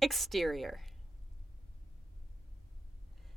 Exterior.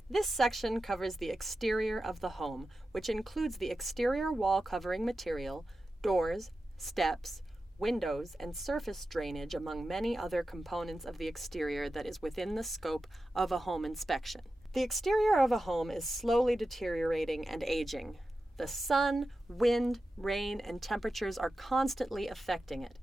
This section covers the exterior of the home, which includes the exterior wall covering material, doors, steps, windows, and surface drainage, among many other components of the exterior that is within the scope of a home inspection. The exterior of a home is slowly deteriorating and aging. The sun, wind, rain, and temperatures are constantly affecting it.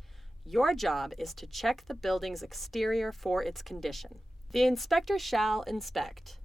Your job is to check the building's exterior for its condition. The inspector shall inspect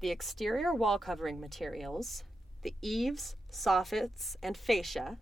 the exterior wall covering materials, the eaves, soffits, and fascia,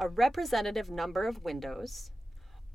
a representative number of windows,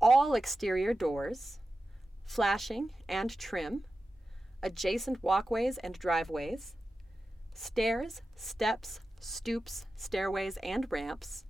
all exterior doors, flashing and trim, adjacent walkways and driveways, stairs, steps, stoops, stairways, and ramps,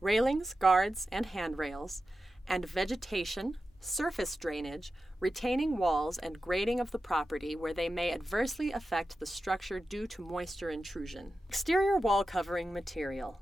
railings, guards, and handrails, and vegetation, surface drainage, retaining walls, and grading of the property where they may adversely affect the structure due to moisture intrusion. Exterior wall covering material.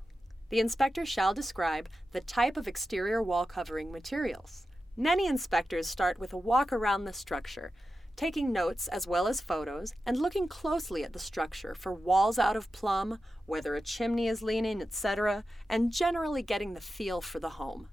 The inspector shall describe the type of exterior wall covering materials. Many inspectors start with a walk around the structure, taking notes as well as photos, and looking closely at the structure for walls out of plumb, whether a chimney is leaning, etc., and generally getting the feel for the home.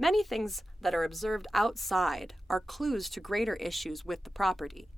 Many things that are observed outside are clues to greater issues with the property.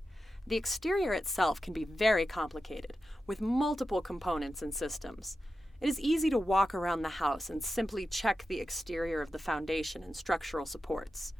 The exterior itself can be very complicated, with multiple components and systems. It is easy to walk around the house and simply check the exterior of the foundation and structural supports.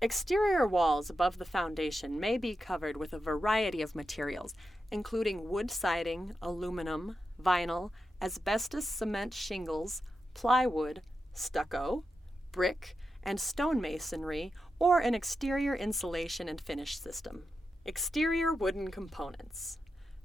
Exterior walls above the foundation may be covered with a variety of materials, including wood siding, aluminum, vinyl, asbestos cement shingles, plywood, stucco, brick, and stonemasonry, or an exterior insulation and finish system. Exterior wooden components.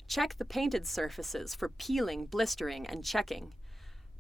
Check the painted surfaces for peeling, blistering, and checking.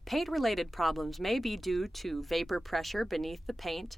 Paint related problems may be due to vapor pressure beneath the paint,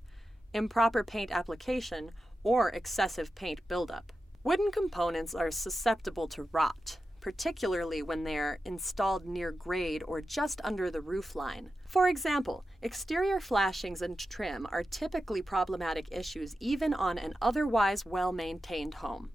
improper paint application, or excessive paint buildup. Wooden components are susceptible to rot, particularly when they're installed near grade or just under the roof line. For example, exterior flashings and trim are typically problematic issues even on an otherwise well maintained home.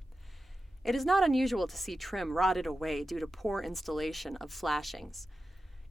It is not unusual to see trim rotted away due to poor installation of flashings.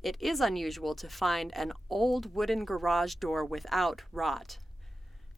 It is unusual to find an old wooden garage door without rot.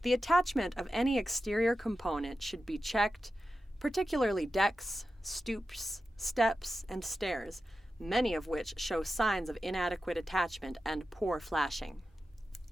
The attachment of any exterior component should be checked, particularly decks, stoops, steps, and stairs, many of which show signs of inadequate attachment and poor flashing.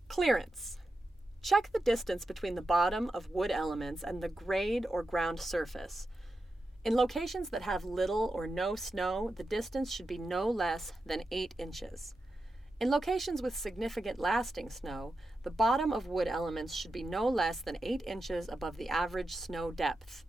Clearance. Check the distance between the bottom of wood elements and the grade or ground surface. In locations that have little or no snow, the distance should be no less than 8 inches. In locations with significant lasting snow, the bottom of wood elements should be no less than 8 inches above the average snow depth.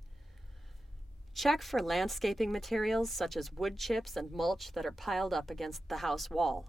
Check for landscaping materials such as wood chips and mulch that are piled up against the house wall.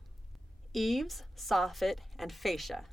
Eaves, soffit, and fascia.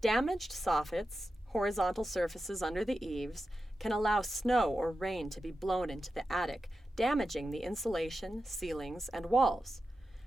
Damaged soffits, horizontal surfaces under the eaves, can allow snow or rain to be blown into the attic, damaging the insulation, ceilings, and walls.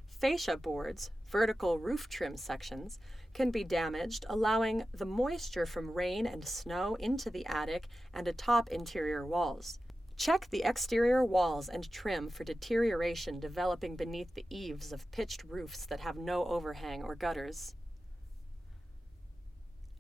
Fascia boards, vertical roof trim sections, can be damaged, allowing the moisture from rain and snow into the attic and atop interior walls. Check the exterior walls and trim for deterioration developing beneath the eaves of pitched roofs that have no overhang or gutters.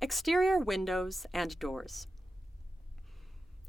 Exterior windows and doors.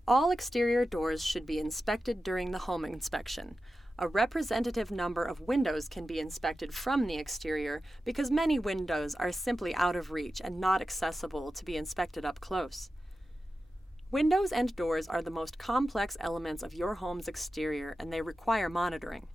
All exterior doors should be inspected during the home inspection. A representative number of windows can be inspected from the exterior because many windows are simply out of reach and not accessible to be inspected up close. Windows and doors are the most complex elements of your home's exterior and they require monitoring.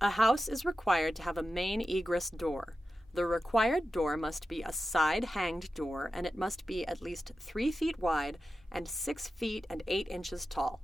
A house is required to have a main egress door. The required door must be a side hanged door and it must be at least 3 feet wide and 6 feet and 8 inches tall.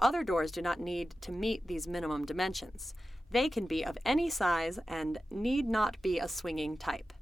Other doors do not need to meet these minimum dimensions. They can be of any size and need not be a swinging type.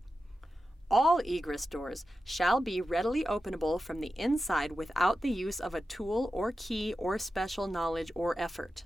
All egress doors shall be readily openable from the inside without the use of a tool or key or special knowledge or effort.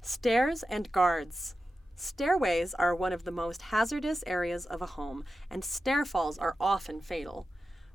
Stairs and guards. Stairways are one of the most hazardous areas of a home, and stair falls are often fatal.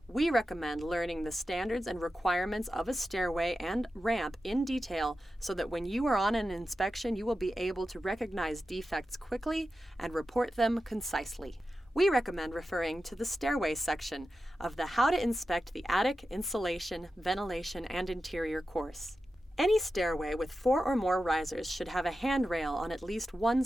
We recommend learning the standards and requirements of a stairway and ramp in detail so that when you are on an inspection, you will be able to recognize defects quickly and report them concisely. We recommend referring to the stairway section of the How to Inspect the Attic, Insulation, Ventilation, and Interior course. Any stairway with four or more risers should have a handrail on at least one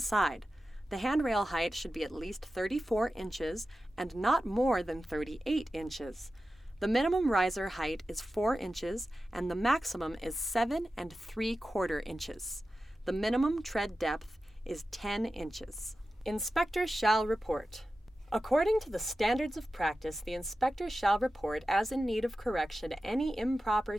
side. The handrail height should be at least 34 inches and not more than 38 inches. The minimum riser height is 4 inches and the maximum is 7 and 3 quarter inches. The minimum tread depth is 10 inches. Inspector shall report. According to the standards of practice, the inspector shall report as in need of correction any improper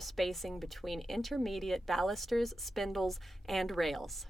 spacing between intermediate balusters, spindles, and rails.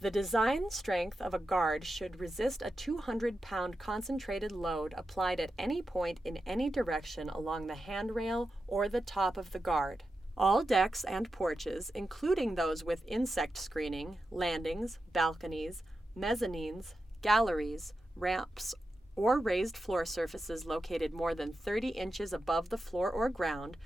The design strength of a guard should resist a 200 pound concentrated load applied at any point in any direction along the handrail or the top of the guard. All decks and porches, including those with insect screening, landings, balconies, mezzanines, galleries, ramps, or raised floor surfaces located more than 30 inches above the floor or ground,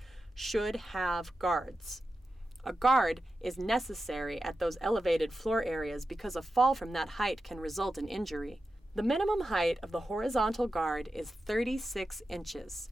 should have guards. A guard is necessary at those elevated floor areas because a fall from that height can result in injury. The minimum height of the horizontal guard is 36 inches.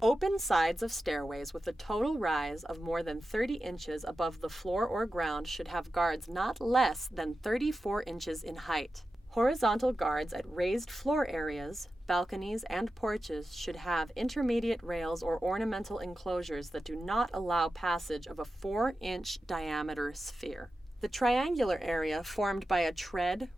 Open sides of stairways with a total rise of more than 30 inches above the floor or ground should have guards not less than 34 inches in height. Horizontal guards at raised floor areas, balconies, and porches should have intermediate rails or ornamental enclosures that do not allow passage of a 4 inch diameter sphere. The triangular area formed by a tread,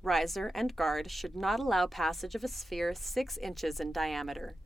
riser, and guard should not allow passage of a sphere 6 inches in diameter.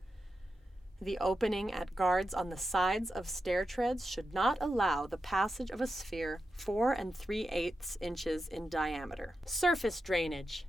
The opening at guards on the sides of stair treads should not allow the passage of a sphere 4 and 3 eighths inches in diameter. Surface drainage.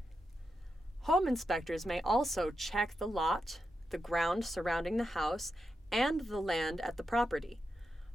Home inspectors may also check the lot, the ground surrounding the house, and the land at the property.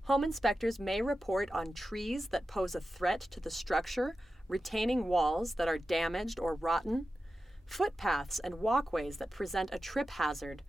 Home inspectors may report on trees that pose a threat to the structure, retaining walls that are damaged or rotten, footpaths and walkways that present a trip hazard,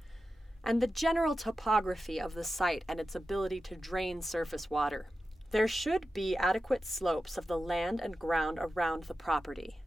and the general topography of the site and its ability to drain surface water. There should be adequate slopes of the land and ground around the property.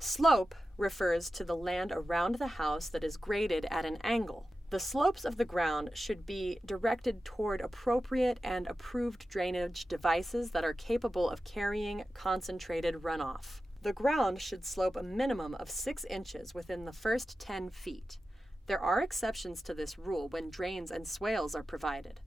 Slope refers to the land around the house that is graded at an angle. The slopes of the ground should be directed toward appropriate and approved drainage devices that are capable of carrying concentrated runoff. The ground should slope a minimum of 6 inches within the first 10 feet. There are exceptions to this rule when drains and swales are provided.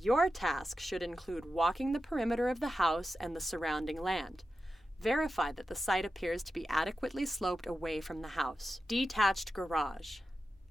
Your task should include walking the perimeter of the house and the surrounding land. Verify that the site appears to be adequately sloped away from the house. Detached garage.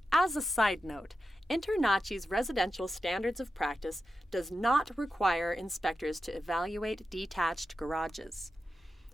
As a side note, InterNACHI's residential standards of practice does not require inspectors to evaluate detached garages.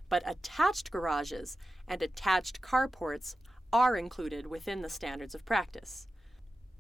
But attached garages and attached carports are included within the standards of practice.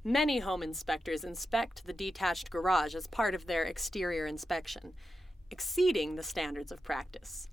Many home inspectors inspect the detached garage as part of their exterior inspection, exceeding the standards of practice.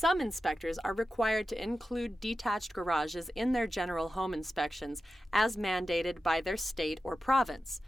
Some inspectors are required to include detached garages in their general home inspections as mandated by their state or province.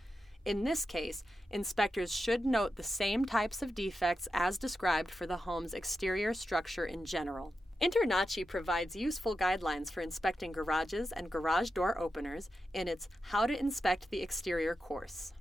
In this case, inspectors should note the same types of defects as described for the home's exterior structure in general. InterNACHI provides useful guidelines for inspecting garages and garage door openers in its How to Inspect the Exterior course.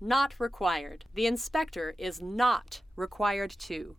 Not required. The inspector is not required to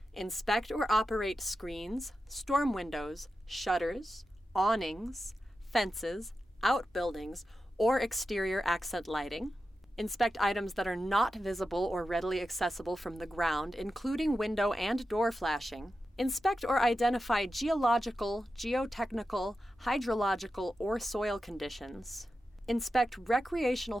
Inspect or operate screens, storm windows, shutters, awnings, fences, outbuildings, or exterior accent lighting. Inspect items that are not visible or readily accessible from the ground, including window and door flashing. Inspect or identify geological, geotechnical, hydrological, or soil conditions. Inspect recreational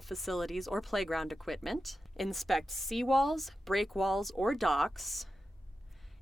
facilities or playground equipment. Inspect seawalls, breakwalls, or docks.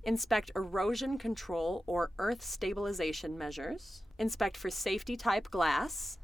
Inspect erosion control or earth stabilization measures. Inspect for safety type glass.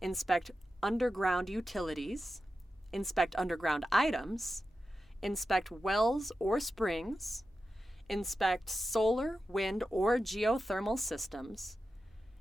Inspect underground utilities. Inspect underground items. Inspect wells or springs. Inspect solar, wind, or geothermal systems.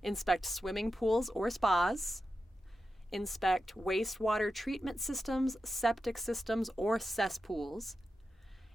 Inspect swimming pools or spas. inspect wastewater treatment systems, septic systems, or cesspools,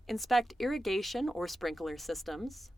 inspect irrigation or sprinkler systems,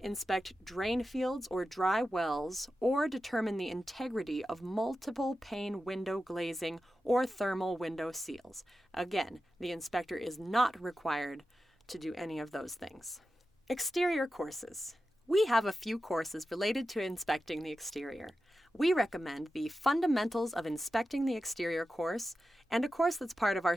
inspect drain fields or dry wells, or determine the integrity of multiple pane window glazing or thermal window seals. Again, the inspector is not required to do any of those things. Exterior courses. We have a few courses related to inspecting the exterior. We recommend the Fundamentals of Inspecting the Exterior course and a course that's part of our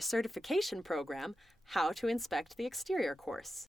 certification program, How to Inspect the Exterior course.